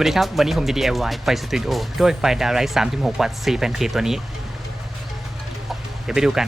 วัสดีครับ วันนี้ผมจะ DIY ไฟสตูดิโอด้วยไฟดาวไลท์36 วัตต์4,000 k ตัวนี้ เดี๋ยวไปดูกัน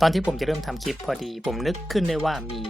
ตอนที่ผมจะเริ่มทำคลิปพอดี ผมนึกขึ้นได้ว่ามี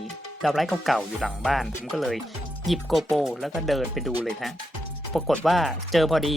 ดาวไลท์เก่าๆ อยู่หลังบ้าน ผมก็เลยหยิบโกโปรแล้วก็เดินไปดูเลยนะปรากฏว่าเจอพอดี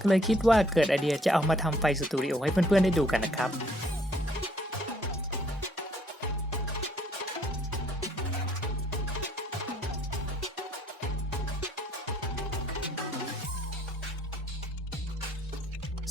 ก็เลยคิดว่าเกิดไอเดียจะเอามาทำไฟสตูดิโอให้เพื่อนๆได้ดูกันนะครับ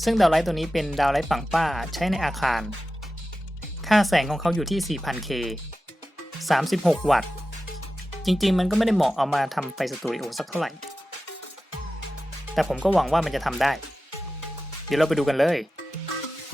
ซึ่งดาวไลท์ตัวนี้เป็นดาวไลท์ปังป้าใช้ในอาคาร ค่าแสงของเขาอยู่ที่ 4,000K 36 วัตต์ จริงๆ มันก็ไม่ได้เหมาะเอามาทำไฟสตูดิโอสักเท่าไหร่ แต่ผมก็หวังว่ามันจะทำได้ เดี๋ยวเราไปดูกันเลย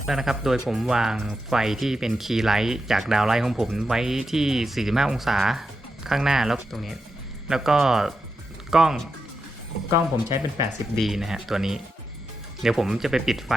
แล้วนะครับ โดยผมวางไฟที่เป็นคีย์ไลท์จากดาวไลท์ของผมไว้ที่ 45 องศาข้างหน้าแล้วตรงนี้ แล้วก็กล้องกล้องผมใช้เป็น 80D นะฮะตัวนี้ เดี๋ยวผมจะไปปิดไฟ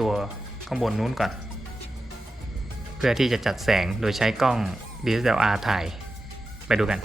ตัวข้างบนนู้นก่อน เพื่อที่จะจัดแสงโดยใช้กล้อง DSLR ถ่ายไปดูกัน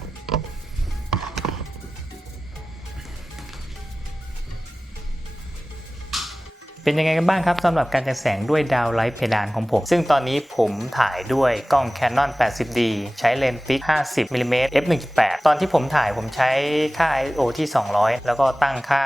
เป็นยังไงกันบ้างครับสำหรับการจัดแสงด้วยดาวไลท์เพดานของผม ซึ่งตอนนี้ผมถ่ายด้วยกล้อง Canon 80D ใช้เลนส์ฟิก 50มิลลิเมตร f 1.8 ตอนที่ผมถ่ายผมใช้ค่า ISO ที่ 200 แล้วก็ตั้งค่า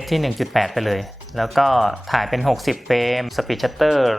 f ที่ 1.8 ไปเลย แล้วก็ถ่ายเป็น 60 เฟรม สปีดชัตเตอร์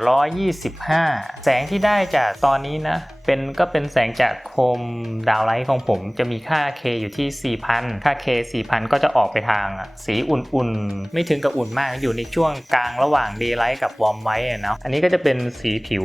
125 แสงที่ได้จากตอนนี้นะ เป็นก็เป็นแสงจากโคมดาวไลท์ของผม จะมีค่า K อยู่ที่ 4,000 ค่า K 4,000 ก็จะออกไปทางสีอุ่นๆ ไม่ถึงกับอุ่นมาก อยู่ในช่วงกลางระหว่าง Daylight กับ Warm White เนาะ อันนี้ก็จะเป็นสีผิว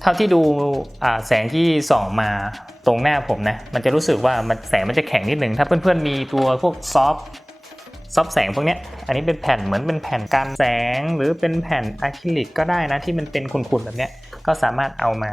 เท่าที่ดูแสงที่ส่องมาตรงหน้าผมนะ มันจะรู้สึกว่ามันแสงมันจะแข็งนิดหนึ่ง ถ้าเพื่อนๆมีตัวพวกซอฟ ซอฟแสงพวกนี้อันนี้เป็นแผ่นเหมือนเป็นแผ่นกันแสงหรือเป็นแผ่นอะคริลิกก็ได้นะที่มันเป็นขุ่นๆแบบนี้ก็สามารถเอามา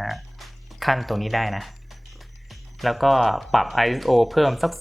ขั้นตัวนี้ได้นะ แล้วก็ปรับ ISO เพิ่มสัก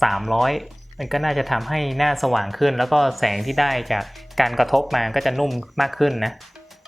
300 มันก็น่าจะทำให้หน้าสว่างขึ้น แล้วก็แสงที่ได้จากการกระทบมาก็จะนุ่มมากขึ้นนะ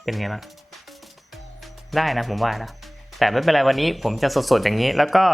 เป็นไงบ้างได้นะผมว่านะ แต่ไม่เป็นไรวันนี้ผมจะสดๆอย่างนี้ แล้วก็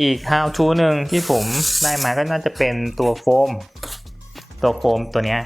อีก how to หนึ่งที่ผมได้มาก็น่าจะเป็นตัวโฟม ตัวโฟมตัวเนี้ย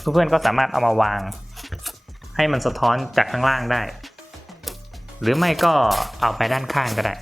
เพื่อนๆก็สามารถเอามาวาง ให้มันสะท้อนจากข้างล่างได้ หรือไม่ก็เอาไปด้านข้างก็ได้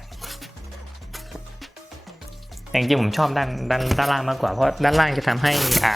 แต่จริงๆผมชอบด้านด้านด้านล่างมากกว่าเพราะด้านล่างจะทำให้อ่า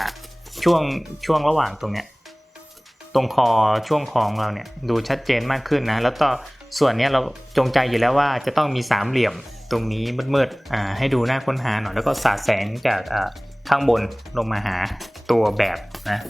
ช่วงช่วงระหว่างตรงเนี้ยตรงคอช่วงคอของเราเนี่ยดูชัดเจนมากขึ้นนะแล้วก็ส่วนนี้เราจงใจอยู่แล้วว่าจะต้องมีสามเหลี่ยมตรงนี้มืดๆอ่าให้ดูน่าค้นหาหน่อยแล้วก็สาดแสงจากอ่า ข้างบนลงมาหาตัวแบบนะ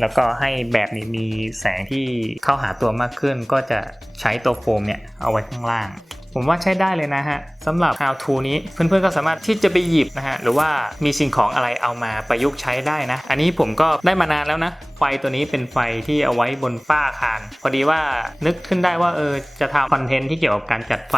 แล้วก็ให้แบบนี้มีแสงที่เข้าหาตัวมากขึ้น ก็จะใช้ตัวโฟมเนี่ยเอาไว้ข้างล่าง ผมว่าใช้ได้เลยนะฮะสำหรับ how to นี้เพื่อนๆก็สามารถที่จะไปหยิบนะฮะหรือว่ามีสิ่งของอะไรเอามาประยุกต์ใช้ได้นะ อันนี้ผมก็ได้มานานแล้วนะไฟตัวนี้เป็นไฟที่เอาไว้บนฝ้าอาคาร พอดีว่านึกขึ้นได้ว่าเออจะทำคอนเทนต์ที่เกี่ยวกับการจัดไฟ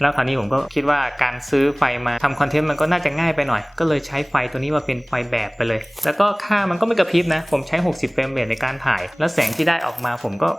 แล้วคราวนี้ผมก็คิดว่าการซื้อไฟมาทำคอนเทนต์มันก็น่าจะง่ายไปหน่อย ก็เลยใช้ไฟตัวนี้มาเป็นไฟแบบไปเลย แล้วก็ค่ามันก็ไม่กระพริบนะ ผมใช้ 60 เฟรมเรทในการถ่าย แล้วแสงที่ได้ออกมาผมก็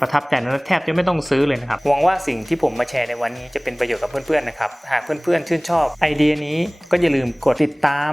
ประทับใจนะแทบจะไม่ต้องซื้อเลยนะครับ หวังว่าสิ่งที่ผมมาแชร์ในวันนี้จะเป็นประโยชน์กับเพื่อนๆนะครับ หากเพื่อนๆชื่นชอบไอเดียนี้ก็อย่าลืมกดติดตาม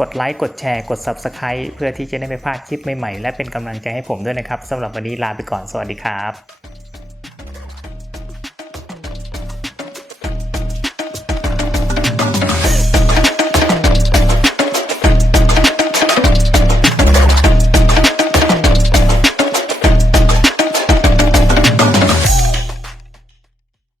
กดไลค์ กดแชร์ กด Subscribe เพื่อที่จะได้ไม่พลาดคลิปใหม่ๆ และเป็นกำลังใจให้ผมด้วยนะครับสำหรับวันนี้ลาไปก่อน สวัสดีครับ